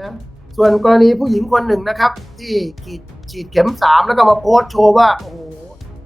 นะส่วนกรณีผู้หญิงคนหนึ่งนะครับ ที่ฉีดฉีดเข็มสามแล้วก็มาโพสต์โชว์ว่าโอ้โห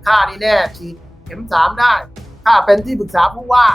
ข้านี่แน่ฉีดเข็มสามได้ข้าเป็นที่ปรึกษาผู้ว่า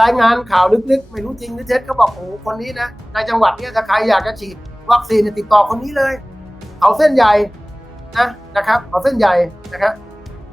รายงานข่าวลึกๆ ไม่รู้จริงหรือเท็จเขาบอกโอ้โหคนนี้นะในจังหวัดเนี้ถ้าใครอยากจะฉีดวัคซีนเนี่ยติดต่อคนนี้เลย เขาเส้นใหญ่นะนะครับ เขาเส้นใหญ่นะครับ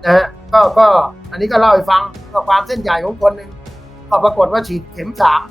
นะฮะก็ก็อันนี้ก็เล่าให้ฟังก็ความเส้นใหญ่ของคนหนึ่งก็ปรากฏว่าฉีดเข็มสาม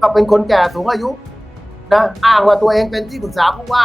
ก็เป็นคนแก่สูงอายุ นะอ้างว่าตัวเองเป็นที่ปรึกษาผู้ว่า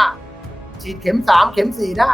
ฉีดเข็มสามเข็มสี่ได้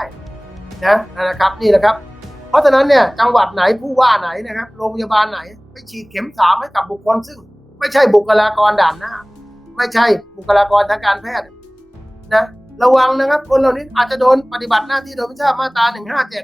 นะนะครับนี่แหละครับ เพราะฉะนั้นเนี่ยจังหวัดไหนผู้ว่าไหนนะครับโรงพยาบาลไหนไปฉีดเข็มสามให้กับบุคคลซึ่ง ไม่ใช่บุคลากรด่านหน้า ไม่ใช่บุคลากรทางการแพทย์นะระวังนะครับ คนเหล่านี้อาจจะโดนปฏิบัติหน้าที่โดยไม่ชอบมาตรา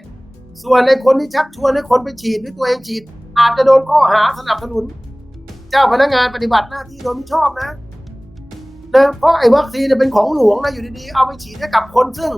157 ส่วนในคนที่ชักชวนให้คนไปฉีดหรือตัวเองฉีด อาจจะโดนข้อหาสนับสนุน เจ้าพนักงานปฏิบัติหน้าที่โดยไม่ชอบนะ นะเพราะไอ้วัคซีนเนี่ยเป็นของหลวงนะอยู่ดีๆเอาไปฉีดให้กับคนซึ่ง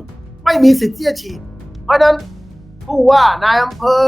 ไม่มีสิทธิ์ที่จะฉีด เพราะนั้นผู้ว่านายอำเภอ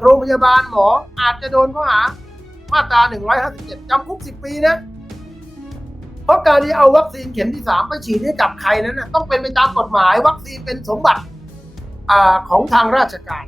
โรงพยาบาลหมออาจจะโดนข้อหามาตรา 157จำคุก 10 ปีนะ เพราะการที่เอาวัคซีนเข็มที่ 3 ไปฉีดให้กับใครนั้นนะต้องเป็นไปตามกฎหมาย วัคซีนเป็นสมบัติอของทางราชการ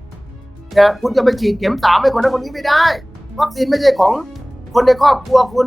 นะคุณจะไปฉีดเข็ม3ให้คนนั้นคนนี้ไม่ได้ วัคซีนไม่ใช่ของคนในครอบครัวคุณ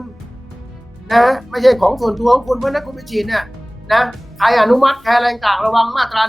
นะไม่ใช่ของส่วนตัวของคุณเพราะนั้นคุณไปฉีดเนี่ยนะใครอนุมัติใครอะไรต่างระวังมาตรา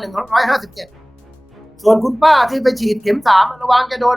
157ส่วนคุณป้าที่ไปฉีดเข็มสามระวังจะโดน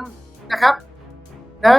นะครับนะ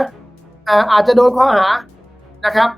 อาจจะโดนข้อหานะครับ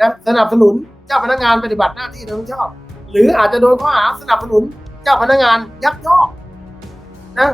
นะสนับสนุนเจ้าพนักงานปฏิบัติหน้าที่โดยม่ชอบ หรืออาจจะโดนข้อหาสนับสนุนเจ้าพนักงานยักยอกนะ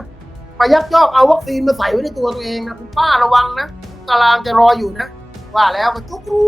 ไปยักยอกเอาวัคซีนมาใส่ไว้ในตัวตัวเองนะคุณป้าระวังนะตารางจะรออยู่นะ ว่าแล้วมันชุกรู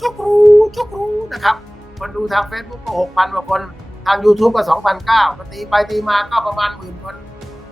ชุกรูชุกรูนะครับคนดูทาง Facebook ก็หกพันกว่าคน ทาง YouTube ก็สองพันเก้าตีไปตีมาก็ประมาณหมื่นคน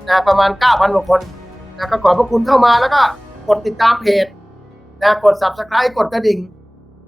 นะประมาณ 9,000กว่าคนนะก็ขอบพระคุณเข้ามาแล้วก็กดติดตามเพจนะกด subscribe กดกระดิ่ง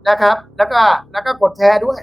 นะครับ แล้วก็แล้วก็กดแชร์ด้วย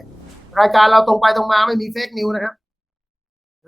รายการเราตรงไปตรงมาไม่มีเฟกนิวนะครับ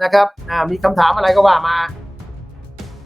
นะครับอ่ามีคำถามอะไรก็ว่ามา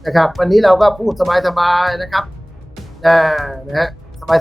นะครับ วันนี้เราก็พูดสบายๆนะครับอ่านะฮะ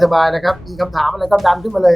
สบายๆนะครับ มีคำถามอะไรก็ดันขึ้นมาเลย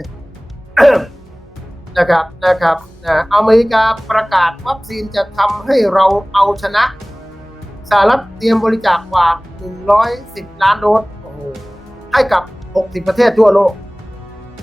นะครับนะครับนะอเมริกาประกาศวัคซีนจะทำให้เราเอาชนะสหรัฐเตรียมบริจาคกว่า 110 ล้านโดสโอ้โหให้กับ 60 ประเทศทั่วโลก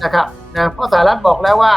นะครับนะเพราะสหรัฐบอกแล้วว่า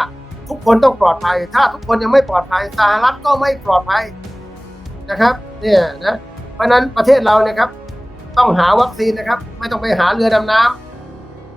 ทุกคนต้องปลอดภัย ถ้าทุกคนยังไม่ปลอดภัยสหรัฐก็ไม่ปลอดภัยนะครับเนี่ยนะเพราะฉะนั้นประเทศเราเนี่ยครับ ต้องหาวัคซีนนะครับ ไม่ต้องไปหาเรือดำน้ำ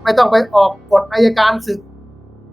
ไม่ต้องไปออกกฎอายการศึก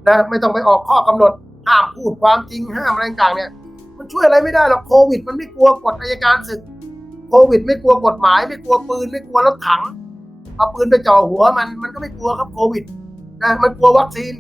นะไม่ต้องไปออกข้อกำหนดห้ามพูดความจริงห้ามอะไรต่างๆเนี่ย มันช่วยอะไรไม่ได้หรอกโควิด มันไม่กลัวกฎอายการศึก โควิด ไม่กลัวกฎหมาย ไม่กลัวปืนไม่กลัวรถถังเอาปืนไปจ่อหัวมันมันก็ไม่กลัวครับโควิดนะมันกลัววัคซีน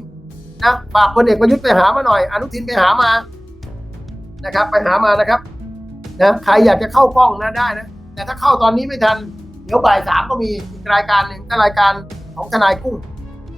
นะฝากพลเอกประยุทธ์ไปหามาหน่อย อนุทินไปหามานะครับ ไปหามานะครับนะใครอยากจะเข้ากล้องนะได้นะแต่ถ้าเข้าตอนนี้ไม่ทัน เดี๋ยวบ่ายสามก็มีอีกรายการหนึ่งก็รายการ ของทนายกุ้ง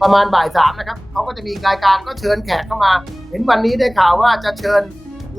ประมาณบ่ายสามนะครับเขาก็จะมีรายการก็เชิญแขกเข้ามา เห็นวันนี้ได้ข่าวว่าจะเชิญ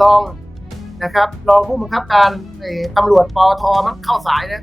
รองนะครับรองผู้บังคับการตำรวจปอทมั้งเข้าสายนะ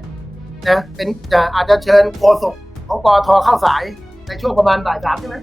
นะเป็นจะอาจจะเชิญโฆษกของปอทเข้าสายในช่วงประมาณบ่ายสามใช่ไหม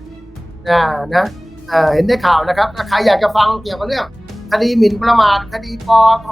อ่านะเอ่อเห็นได้ข่าวนะครับถ้าใครอยากจะฟังเกี่ยวกับเรื่อง คดีหมิ่นประมาทคดีปอท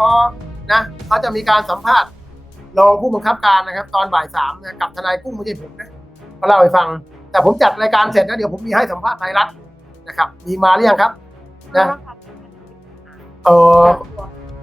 นะเขาจะมีการสัมภาษณ์รองผู้บังคับการนะครับ ตอนบ่ายสามนะกับทนายกุ้งไม่ใช่ผมนะ ก็เล่าให้ฟัง แต่ผมจัดรายการเสร็จแล้วเดี๋ยวผมมีให้สัมภาษณ์ไทยรัฐนะครับ มีมาหรือยังครับนะเออ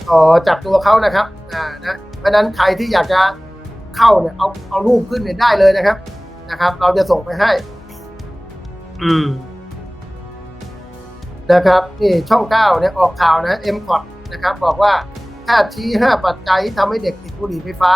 เออจากตัวเขานะครับอ่านะเพราะฉะนั้นใครที่อยากจะเข้าเนี่ยเอาเอารูปขึ้นเนี่ยได้เลยนะครับนะครับ เราจะส่งไปให้ อืมนะครับนี่ช่องเก้าเนี่ยออกข่าวนะเอ็มคอดนะครับ บอกว่าแพทย์ชี้ห้าปัจจัยที่ทำให้เด็กติดบุหรี่ไฟฟ้า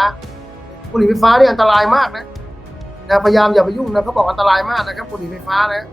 บุหรี่ไฟฟ้านี่อันตรายมากนะ นะพยายามอย่าไปยุ่งนะเขาบอกอันตรายมากนะครับบุหรี่ไฟฟ้านะ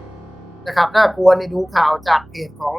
นะครับน่ากลัวนี่ดูข่าวจากเพจของ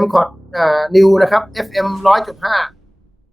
m c o t อ่านิวนะครับ FM ร้อยจุดห้า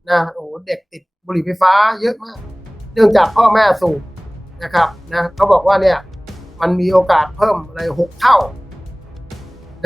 นะโอ้โหเด็กติดบุหรี่ไฟฟ้าเยอะมาก เนื่องจากพ่อแม่สูบนะครับนะเขาบอกว่าเนี่ยมันมีโอกาสเพิ่มอะไรหกเท่า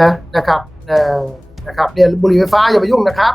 นะนะครับเอ่อนะครับเนี่ยบุหรี่ไฟฟ้าอย่าไปยุ่งนะครับ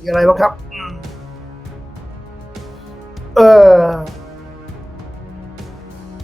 มีอะไรบ้างครับอืมเออ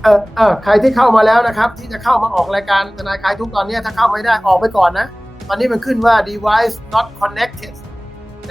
เออเออใครที่เข้ามาแล้วนะครับ ที่จะเข้ามาออกรายการทนายคลายทุกตอนนี้ถ้าเข้าไม่ได้ออกไปก่อนนะ ตอนนี้มันขึ้นว่า device not connected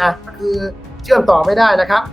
นะก็คือเชื่อมต่อไม่ได้นะครับ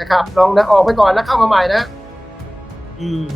นะครับ ลองนะออกไปก่อนแล้วเข้ามาใหม่นะ อืม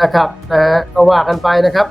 นะครับนะฮะก็ว่ากันไปนะครับ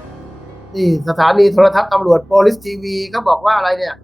นี่สถานีโทรทัศน์ตำรวจ Police TV ก็บอกว่าอะไรเนี่ย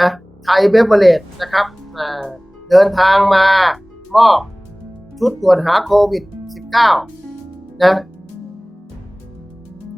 นะไทยเบเวอร์เลดนะครับเดินทางมามอบชุดตรวจหาโควิด -19 นะ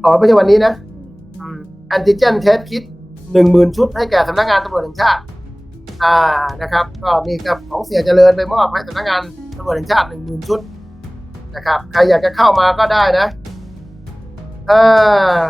อ๋อไม่ใช่วันนี้นะแอนติเจนเทสคิดหนึ่งหมื่นชุดให้แก่สำนักงานตำรวจแห่งชาติ อ่านะครับ ก็นี่กับของเสียเจริญไปมอบให้สำนักงานตำรวจแห่งชาติหนึ่งหมื่นชุดนะครับ ใครอยากจะเข้ามาก็ได้นะเอ่อ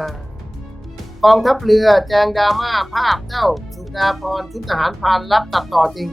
กองทัพเรือแจงดราม่าภาพเจ้าสุดาพรชุดทหารพรานรับตัดต่อจริง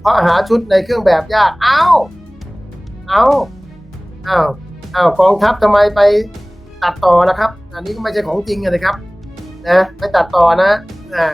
เพราะหาชุดในเครื่องแบบยาก เอ้า เอาเอ้าเอ้าวกองทัพทำไมไปตัดต่อนะครับ อันนี้ก็ไม่ใช่ของจริงเลยครับนะไปตัดต่อนะอ่า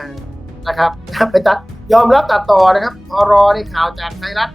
นะครับไปตัดยอมรับตัดต่อนะครับทรอนี่ข่าวจากไทยรัฐ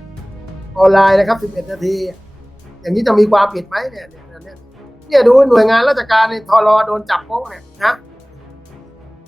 ออนไลน์นะครับ 11 นาที อย่างนี้จะมีความผิดไหมเนี่ยเนี่ยเนี่ยเนี่ยดูหน่วยงานราชการในทรอโดนจับโป๊ะเนี่ยนะ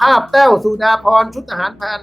ภาพแต้วสุดาพรชุดทหารพราน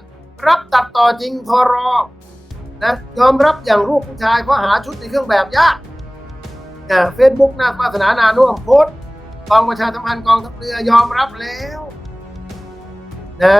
รับตัดต่อจริงทรอนะยอมรับอย่างรูปผู้ชายเพราะหาชุดในเครื่องแบบยาก เฟซบุ๊กน้าศาสนานานุ่มโพสกองประชาสัมพันธ์กองทัพเรือยอมรับแล้วนะ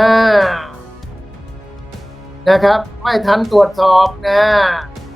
นะครับ ไม่ทันตรวจสอบนะ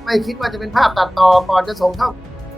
ไม่คิดว่าจะเป็นภาพตัดต่อก่อนจะส่งเข้า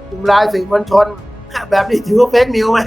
กลุ่มไลน์สื่อมวลชน แบบนี้ถือว่าเฟกนิวไหม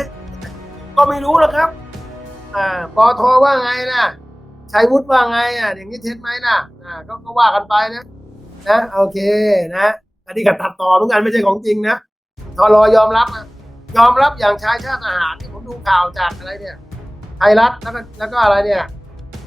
ก็ไม่รู้แล้วครับ อ่าปอทว่าไงนะชัยวุฒิว่าไงอะอย่างนี้เท็จไหมนะอ่าก็ก็ว่ากันไปนะนะโอเคนะ อันนี้ก็ตัดต่อเหมือนกันไม่ใช่ของจริงนะ ทรอยอมรับนะยอมรับอย่างชายชาติทหารที่ผมดูข่าวจากอะไรเนี่ยไทยรัฐแล้วก็แล้วก็อะไรเนี่ย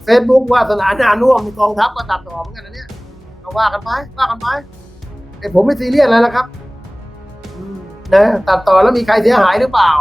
เฟซบุ๊กว่าสนานาน่วมมีกองทัพก็ตัดต่อเหมือนกันนะเนี่ยก็ว่ากันไปว่ากันไปไอ้ผมไม่ซีเรียสอะไรแล้วครับนะตัดต่อแล้วมีใครเสียหายหรือเปล่า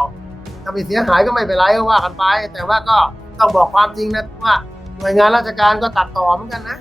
ถ้าม่เสียหายก็ไม่เป็นไรก็ว่ากันไป แต่ว่าก็ต้องบอกความจริงนะว่าหน่วยงานราชการก็ตัดต่อเหมือนกันนะ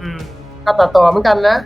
อืม ก็ตัดต่อเหมือนกันนะ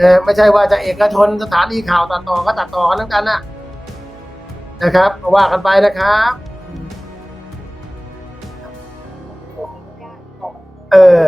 เออไม่ใช่ว่าจะเอกชนสถานีข่าวตัดต่อก็ตัดต่อกันทั้งกันนะนะครับก็ว่ากันไปนะครับอืมเออ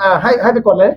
อ่าให้ให้ไปกดเลย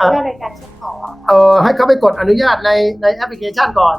อะเพื่อในการเช็คของอะเออให้เขาไปกดอนุญาตในในแอปพลิเคชันก่อน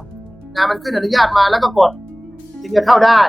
นะมันขึ้นอนุญาตมาแล้วก็กดจึงจะเข้าได้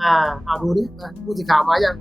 อ่าเอาดูดิมาผู้สื่อข่าวมายัง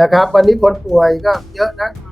นะครับ วันนี้คนป่วยก็เยอะนะอืมอืม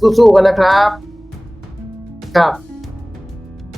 สู้ๆกันนะครับ ครับ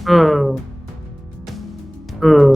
อืม อืม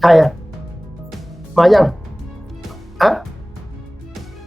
ใครอะ มายังอะ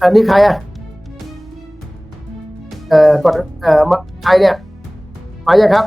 อันนี้ใครอะ เอ่อกดเอ่อมาใครเนี่ย มายังครับ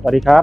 สวัสดีครับ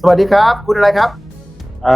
สวัสดีครับ คุณอะไรครับ เอ่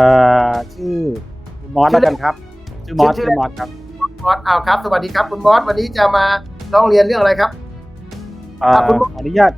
อชื่อคุณมอสชื่อแล้วกันครับ ชื่อมอสชื่อชื่อมอสครับ มอสอ้าวครับ สวัสดีครับ คุณมอสวันนี้จะมาร้องเรียนเรื่องอะไรครับเอ่อครับคุณมอสขออนุญาต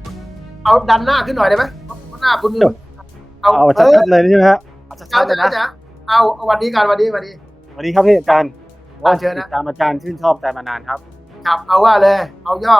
เอาดันหน้าขึ้นหน่อยได้ไหมเพราะหน้าคุณเดี๋ยว เอาเอาเอชัอดๆเลยใช่ไหมฮะเอาชัเอาดๆเลจะยนะจะเอาเอาวันนี้กันวันนี้วันนี้ สวัสดีครับพี่อาจารย์อ่าเชิญนะ ติดตามอาจารย์ชื่นชอบอาจารย์มานานครับ ครับเอาว่าเลย เอาย่อ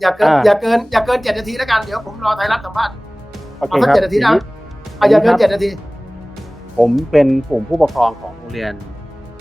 อย่าเกิน อ่า อย่าเกิน อย่าเกินเจ็ดนาทีแล้วกัน เดี๋ยวผมรอไทยรัฐสัมภาษณ์ โอเคเอาสักครับ เจ็ดนาทีนะทีเอาอย่าเกินครับเจ็ดนาที ผมเป็นกลุ่มผู้ปกครองของโรงเรียน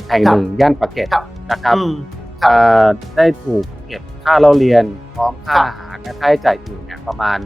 แห่งหนึ่งย่านปากเกร็ดครับ นะครับอืม ครับ เอ่อได้ถูกเก็บ ค่าเราเรียนพร้อมค่าครับอาหารและค่าใช้จ่ายอื่นเนี่ยประมาณ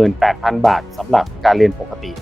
18,000 บาทสำหรับการเรียนปกติ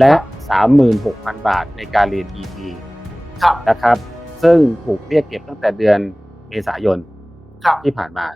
และ 36,000 บาทในการเรียน EP ครับ นะครับ ซึ่งถูกเรียกเก็บตั้งแต่เดือนเมษายนครับ ที่ผ่านมา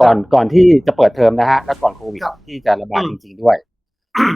ก่อนก่อนที่จะเปิดเทอมนะฮะและก่อนโควิดครับที่จะระบาดอืจม ริง ๆ ด้วย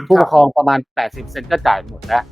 ผู้ปกครองประมาณ 80 เซนก็จ่ายหมดแล้ว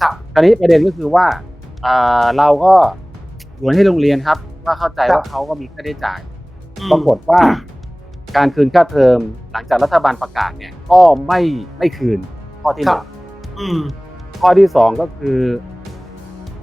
ครับ ตอนนี้ประเด็นก็คือว่าอ่าเราก็หวนให้โรงเรียนครับ ว่าเข้าใจครับ ว่าเขาก็มีค่าใช้จ่ายอืม ปรากฏว่าการคืนค่าเทอมหลังจากรัฐบาลประกาศเนี่ย ก็ไม่ไม่คืนข้อที่หครันึ่บงอืมข้อที่สองก็คือ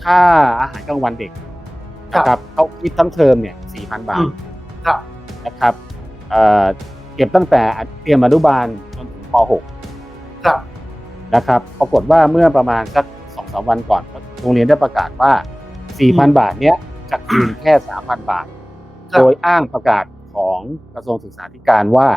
ค่าอาหารกลางวันเด็กครับนะครับเขาคิดทั้งเทอมเนี่ยสี่พันบาอืทมครับนะครับเอ่อเก็บตั้งแต่เตรียมอนุบาลจนถึงปครับ .6 นะครับ ปรากฏว่าเมื่อประมาณสักสองสามวันก่อนโรงเรียนได้ประกาศว่า4,000บาทเนี้ยจะคืนแค่3,000บาทครับ โดยอ้างประกาศของกระทรวงศึกษาธิการว่า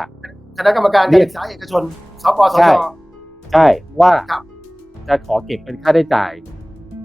คณะกรรมการการศึกษาเอกชนสปสใช่ชใช่ว่าครับ จะขอเก็บเป็นค่าใช้จ่าย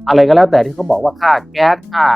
อะไรก็แล้วแต่ที่เขาบอกว่าค่าแก๊สค่า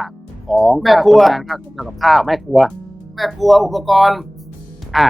ของแม่ค่าครัวนงานค่ากับข้าวแม่ครัว แม่ครัวอุปกรณ์ อ่า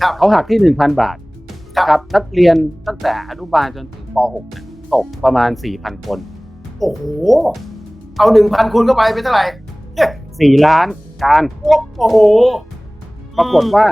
ครับเขาหักที่หนึ่งพันบาทครับครับ นักเรียนตั้งแต่อนุบาลจนถึงป .6 เนี่ยตกประมาณสี่พันคน โอ้โห เอาหนึ่งพันคูณเข้าไปเป็นเท่าไหร่ สี่ล้านการโอ้โห ปรากฏว่า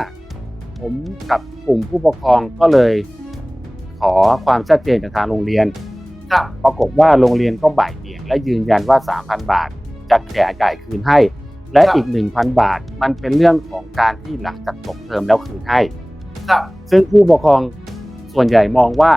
ผมกับกลุ่มผู้ปกครองก็เลย ขอความชัดเจนจากทางโรงเรียนครับปรากฏว่าโรงเรียนก็บ่ายเบี่ยง และยืนยันว่า 3,000 บาทจะแก่จ่ายคืนให้ และครับอีก 1,000 บาท มันเป็นเรื่องของการที่หลังจากจบเทอมแล้วคืนให้ครับซึ่งผู้ปกครองส่วนใหญ่มองว่า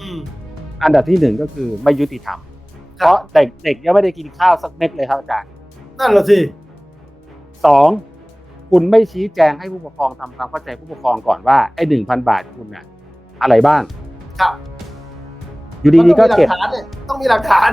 อืมอันดับที่หนึ่งก็คือไม่ยุติธรรมครับเพราะเด็กเด็กยังไม่ได้กินข้าวสักเม็ดเลยครับอาจารย์ นั่นแหละสิสองคุณไม่ชี้แจงให้ผู้ปกครองทำความเข้าใจผู้ปกครองก่อนว่าไอ้หนึ่งพันบาทคุณน่ะอะไรบ้าง ครับอยู่ดีๆก็มันต้องมีหลัเก็บฐานเนี่ยต้องมีหลักฐาน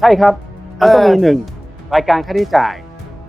ใช่ครับมันต้องเออมีหนึ่งรายการค่าใช้จ่าย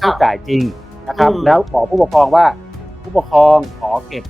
ครับที่จ่ายจริงนะครับ อืม แล้วบอกผู้ปกครองว่าผู้ปกครองขอเก็บ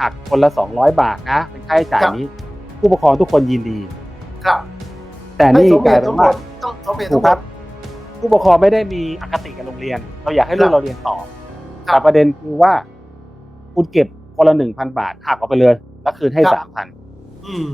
หักคนละ 200 บาทนะเป็นค่าใช้จ่ายนี้ ผู้ปกครองทุกคนยินดี ครับแต่นี่ให้สมกเหลายตุเป็สนมผว่าลต้องสมเหตุสถูมกผครัลบ ผู้ปกครองไม่ได้มีอคติกับโรงเรียน เราอยากให้ลูครักบเราเรียนต่อครับแต่ประเด็นคือว่า คุณเก็บคนละหนึ่งพันบาทหักออกไปเลย แล้วคืนให้ครับสามพันอืม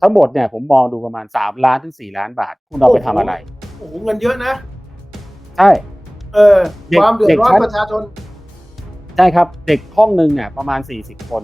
ทั้งหมดเนี่ยผมมองดูประมาณสามล้านถึงสี่ล้านบาท คุณเอาไปโอ้โหทำอะไรโอ้โหเงินเยอะนะ ใช่ เออเด็กความเดือดร้อนเด็กชั้นประชาชนใช่ครับ เด็กห้องหนึ่งเนี่ยประมาณสี่สิบคน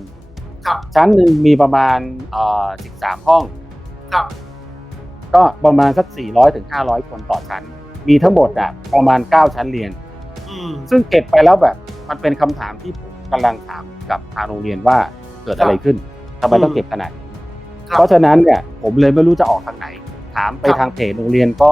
ครับชั้นหนึ่งมีประมาณเอ่อสิบสามห้อง ครับ ก็ประมาณสักสี่ร้อยถึงห้าร้อยคนต่อชั้น มีทั้งหมดอะประมาณเก้าชั้นเรียน อืม ซึ่งเก็บไปแล้วแบบ มันเป็นคำถามที่ผมกำลังถามกับทางโรงเรียนว่าเกิดอะไรขึ้นทำไมต้องเก็บขนาดนี้ครับเพราะฉะนั้นเนี่ยผมเลยไม่รู้จะออกทางไหน ถามไปครับทางเพจโรงเรียนก็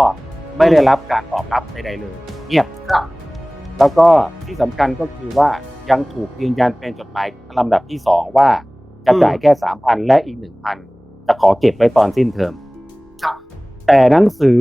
ไม่ได้รับการตอบรับใดๆเลย เงียบครับ แล้วก็ที่สำคัญก็คือว่ายังถูกยืนยันเป็นจดหมายลำดับที่สองว่าจะจ่ายแค่สามพันและอีกหนึ่งพันจะขอเก็บไว้ตอนสิ้นเทอม ครับ แต่หนังสือ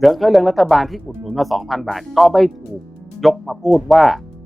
เรื่องก็เรื่องรัฐบาลที่อุดหนุนมาสองพันบาท ก็ไม่ถูกยกมาพูดว่า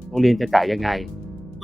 โรงเรียนจะจ่ายยังไง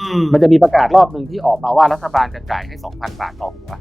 อืมมันจะมีประกาศรอบหนึ่งที่ออกมาว่ารัฐบาลจะจ่ายให้สองพันบาทต่อหัว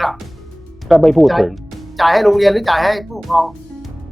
ครับก็ไม่พูดถึง จ่ายให้โรงเรียนหรือจ่ายให้ผู้ปกครอง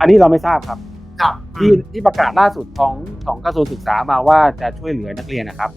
อันนี้เราไม่ทราบครับ ครับ ที่ที่ประกาศล่าสุดของของกระทรวงศึกษามาว่าจะช่วยเหลือนักเรียนนะครับ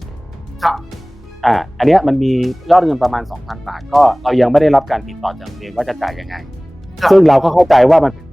ครับอ่าอันเนี้ยมันมียอดเงินประมาณ 2,000 บาท ก็เรายังไม่ได้รับการติดต่อจากโรงเรียนว่าจะจ่ายยังไงครับซึ่งเราก็เข้าใจว่ามันเป็นโปรเซส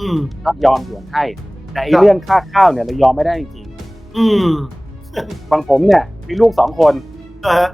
อืมก็ยอมหยวนให้ แต่ไอ้ครับเรื่องค่าข้าวเนี่ยเรายอมไม่ได้จริงอืมๆบางผมเนี่ยมีลูกสองคนเออ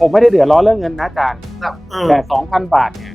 ผมไม่ได้เดือดร้อนเรื่องเงินนะอาจารย์ ครับเออ แต่2,000บาทเนี่ย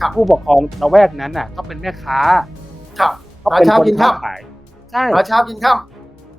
ครับ ผู้ปกครองละแวกนั้นน่ะก็เป็นแม่ค้าครับก็เป็นหาเช้าคนกินค้าค่ำ ขายใช่หาเช้ากินค่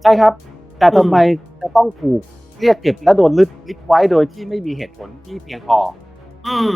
ใช่ครับ แต่อืทำมไมจะต้องถูกเรียกเก็บและโดนลึดลิดไว้โดยที่ไม่มีเหตุผลที่เพียงพอำอืม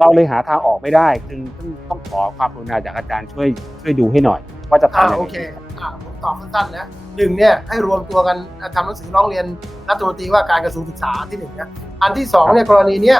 เราเลยหาทางออกไม่ได้จึงต้องต้องขอความกรุณาจากอาจารย์ช่วยช่วยดูให้หน่อย ว่าจะอ่าทำยังโอไง เคอ่าผมตอบสั้นๆนะหนึ่งเนี่ยให้รวมตัวกันทำหนังสือร้องเรียนรัฐมนตรีว่าการกระทรวงศึกษาที่หนึ่งนะอันที่สองเนี่ยกรณีเนี้ย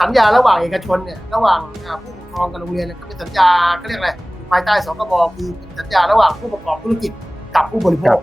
สัญญาระหว่างเอกชนเนี่ยระหว่างอ่าผู้ปกครองกับโรงเรียนเนี่ยก็เป็นสัญญาเขาเรียกอะไรภายใต้สกบคือเป็นสัญญาระหว่างผู้ประกอบธุรกิจกับผู้บริโภค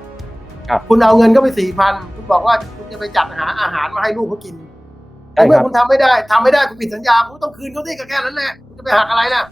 ครับ คุณเอาเงินก็ไปสี่พันคุณบอกว่าคุณจะไปจัดหาอาหารมาให้ลูกเขากิน ใช่แต่เมื่คอรับคุณทำไม่ได้ทำไม่ได้คุณผิดสัญญาคุณต้องคืนเขาที่ก็แค่นั้นแหละคุณจะไปหักอะไรนะ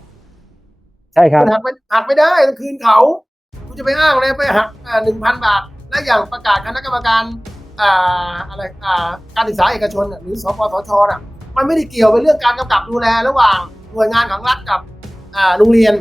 ใช่ครับ คุณหักไม่หักไม่ได้ต้องคืนเขาคุณจะไปอ้างอะไรไปหักหนึ่งพันบาท และอย่างประกาศคณะกรรมการอ่าอะไรอ่าการศึกษาเอกชนน่ะหรือสปสชน่ะมันไม่ได้เกี่ยวเป็นเรื่องการกำกับดูแลระหว่างหน่วยงานของรัฐกับอ่าโรงเรียน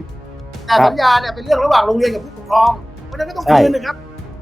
แต่ครับสัญญาเนี่ยเป็นเรื่องระหว่างโรงเรียนกับผู้ปกครองเพราะฉะนั้นก็ต้องใช่คืนนะครับ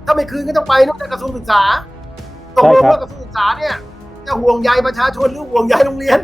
ถ้าไม่คืนก็ต้องไปนู่นกระทรวงศึกษาตกลงใช่ครับ ว่ากระทรวงศึกษาเนี่ย จะห่วงใยประชาชนหรือห่วงใยโรงเรียน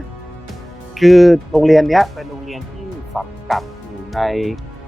คือโรงเรียนเนี้ยเป็นโรงเรียนที่สังกัดอยู่ใน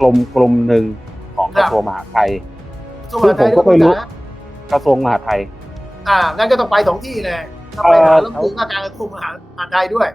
กลมกลมหนึ่งของกระทรวงมหาดไทยกระทรวงมหาดไทยซึ่งผมก็ไม่รู้ศึษากระทรวงมหาดไทย อ่างั้นก็ต้องไปสองที่เลยต้องไปหารัฐมนตรีว่าการกระทรวงมหาดไทยด้วย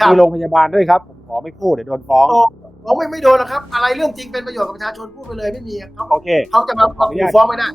ครับ มีโรงพยาบาลด้วยครับ ผมขอไม่พูดเดี๋ยวโดนฟ้องโอ้ผมไม่ไม่โดนนะครับ อะไรเรื่องจริงเป็นประโยชน์กับประชาชนพูดไปเลยไม่มีเขาโอเคเขาจะมาขออนุญาต ฟ้องไม่ได้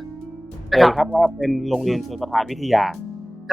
เลนะยครับ ครับว่าเป็นโรงเรียนชนประทานวิทยา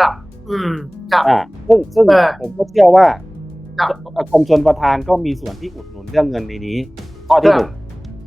ครับ อืมครับ อ่าซึ่งซึ่งเออผมก็เชื่อว่าครับกรมชนประทานก็มีส่วนที่อุดหนุนเรื่องเงินในนี้ ข้อที่ครับหนึ่ง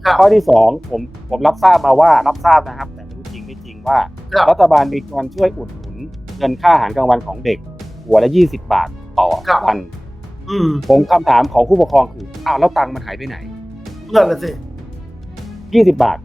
ครับ ข้อที่สองผมผมรับทราบมาว่ารับทราบนะครับ แต่ไม่รู้จริงไม่จริงว่า ครับ รัฐบาลมีการช่วยอุดหนุนเงินค่าอาหารกลางวันของเด็ก หัวละยี่สิบาทต่อครับ วันอืมผมคำถามของผู้ปกครองคืออ้าวแล้วตังค์มันหายไปไหน นั่นแหละสิยี่สิบาท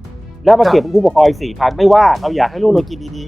แล้วมาเก็บเป็นผู้ปกครองสี่พันไม่ว่าเราอยากให้ลูกเรากินดี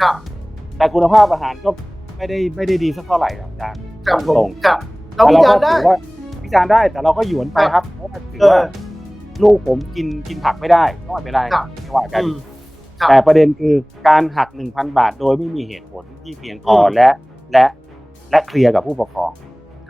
ครับๆ แต่คุณภาพอาหารก็ไม่ได้ไม่ได้ดีสักเท่าไหร่ครับอาจารย์ครับผตรมงครับเราแต่วิเราจาก็รณ์ได้ถือว่าวิจารณ์ได้แต่เราก็หยวนไปครับเพราะว่าถือเอว่าอลูกผมกินกินผักไม่ได้ก็ไม่เป็นไรครับ ไม่ว่ากัน อืม ครับแต่ประเด็นคือการหักหนึ่งพันบาท โดยไม่มีเหตุผลที่เพียงพออม และและและเคลียร์กับผู้ปกครอง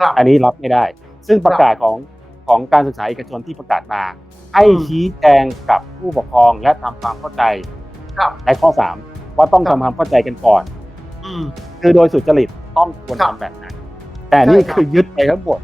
ครับ อันนี้รับไม่ได้ ซึ่งประกาศของของการศึกษาเอกชนที่ประกาศมา ให้อืมชี้แจงกับผู้ปกครองและทำความเข้าใจครับในข้อ 3 ว่าต้องครัทำบความเข้าใจกันก่อนอืม คือโดยสุจริตต้องควรครับทำแบบนั้น แต่นี่ใช่ครับคือยึดไปทั้งหมด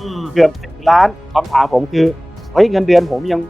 อืมเกือบสี่ล้านคำถามผมคือเฮ้ยเงินเดือนผมยัง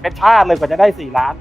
เป็นชาติเลยกว่าจะได้สี่ล้าน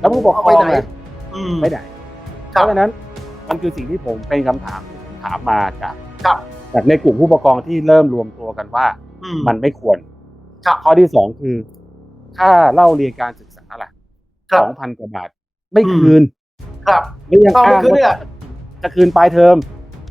แล้วผู้ปกครองเาไปไหนอะอืมไม่ไหนครัเพบราะฉะนั้นมันคือสิ่งที่ผมเป็นคำถามที่ผมถามมาจากครับจากในกลุ่มผู้ปกครองที่เริ่มรวมตัวกันว่าอืมันไม่ควรครับข้อที่สองคือค่าเล่าเรียนการศึกษาล่ะครัสบองพันกว่าบาท ไม่อืมคืน ครับแล้วยังเอาไม่อ้างคืนด้วยว่าอะ จะคืนปลายเทอม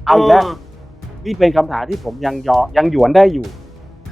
เอาอีกแล้วมนี่เป็นคำถามที่ผมยังยอยังหยวนได้อยู่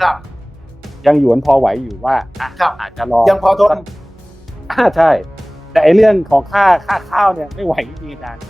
ครับ ยังหยวนพอไหวอยู่ว่าอะครับอาจจะรอยังพอทน อ่าใช่ แต่ไอเรื่องของค่าค่าข้าวเนี่ยไม่ไหวจริงๆอาจารย์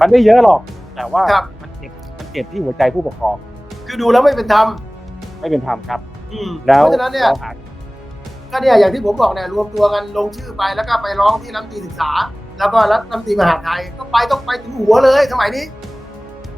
มันไม่เยอะหรอก แต่ว่าครับ มันเจ็บมันเจ็บที่หัวใจผู้ปกครองคือดูแล้วไม่เป็นธรรมไม่เป็นธรรมครับ อืมแล้วเพราะฉะนั้นเนี่ย เราหาก็เนี่ยอย่างที่ผมบอกเนี่ยรวมตัวกันลงชื่อไปแล้วก็ไปร้องที่รัฐมนตรีศึกษา แล้วก็รัฐมนตรีมหาดไทยก็ไปต้องไปถึงหัวเลยสมัยนี้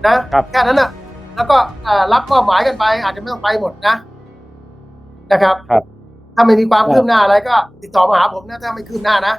นะครับแค่นั้นน่ะแล้วก็อ่ารับมอบหมายกันไป อาจจะไม่ต้องไปหมดนะนะครับครับ ถ้าไม่มีความคืบหน้าอะไรก็ ติดต่อมาหาผมนะถ้าไม่คืบหน้านะ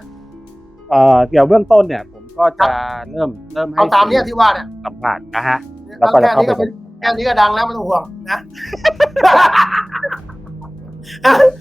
เอ่อเดี๋ยวเบื้องต้นเนี่ย ผมก็จะเริ่มเริ่มให้เอาตามเนี้ยที่ว่าเนี่ยสัมภาษณ์นะฮะแล้วก็แค่นี้จะก็เข้าไปเป็นแค่นี้ก็ดังแล้วไม่ต้องห่วงนะ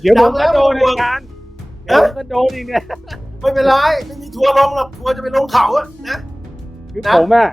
เดี๋ยวผมดังแล้ก็วโดนไม่ต้องห่วงอาจารย์เดี๋ยวผมก็โดนอีกเนี่ย ไม่เป็นไรไม่มีทัวร์ลงหรอกทัวร์จะไปลงเขาอะนะ คือนะ ผมอะ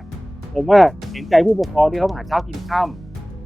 ผมอะเห็นใจผู้ปกครองที่เขาหาเช้ากินข้าม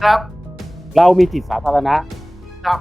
ครับ เรามีจิตสาธารณะครับ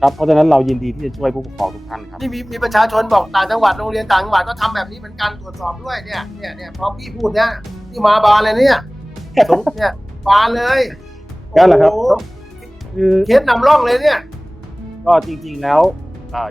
ครับเพราะฉะนั้นเรายินดีที่จะช่วยผู้ปกครองทุกท่านครับ นี่มีมีประชาชนบอกต่างจังหวัดโรงเรียนต่างจังหวัดก็ทำแบบนี้เหมือนกันตรวจสอบด้วยเนี่ยเนี่ยเนี่ยพอพี่พูดเนี่ยที่มาบานเลยเนี่ยสมเนี่ยบานเลยนั่นแหละครับ โอ้โคือเคสนำร่องเลยเนี่ย ก็จริงๆแล้วเอ่อ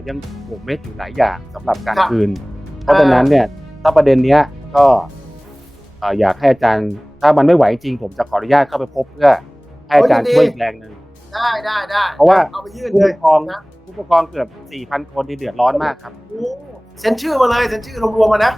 ยังผมเม็ดอยู่หลายอย่างสำหรับการครับคืน เพราะฉะนั้นเนี่ยถ้าประเด็นเนี้ยก็เอ่ออยากให้อาจารย์ถ้ามันไม่ไหวจริงผมจะขออนุญาตเข้าไปพบเพื่อให้อาจารย์ช่วยอีกแรงหนึ่งได้ได้ได้เพราะว่าเอาไปยื่นผู้เลปยกครองนะผู้ปกครองเกือบ4,000คนที่เดือดร้อนมากครับโอ้เซ็นชื่อมาเลยเซ็นชื่อรวมๆมานะ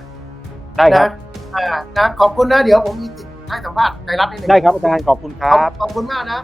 ได้ครับนะอ่านะขอบคุณนะเดี๋ยวผมมีติดให้สัมภาษณ์ในรับนิดหนึ่งได้ครับอาจารย์ขอบคุณคขอบรับขอบคุณมากนะ